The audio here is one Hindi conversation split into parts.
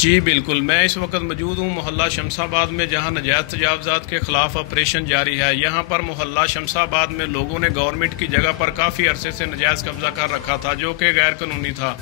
जी, बिल्कुल। मैं इस वक्त मौजूद हूँ मोहल्ला शमसाबाद में, जहाँ नजायज तजावजात के खिलाफ ऑपरेशन जारी है। यहाँ पर मोहल्ला शमसाबाद में लोगों ने गवर्नमेंट की जगह पर काफ़ी अरसे से नजायज़ कब्जा कर रखा था, जो कि गैर कानूनी था।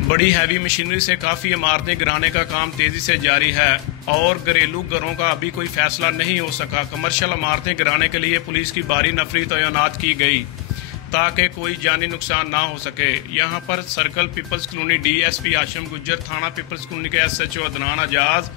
बड़ी हैवी मशीनरी से काफ़ी इमारतें गिराने का काम तेज़ी से जारी है और घरेलू घरों का अभी कोई फैसला नहीं हो सका। कमर्शल इमारतें गिराने के लिए पुलिस की बारी नफरी तैनात की गई। ताकि कोई जानी नुकसान ना हो सके। यहाँ पर circle peoples colony D S P Asham Gujjar थाना पीपल्स कॉलोनी के S H O Adnan Ajaz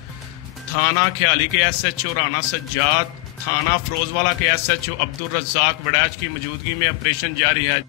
थाना ख्याली के S H O Rana Sajjad, थाना फरोजवाला के एस एसएचओ अब्दुल रज्जाक, वड़ैच की मौजूदगी में ऑपरेशन जारी है।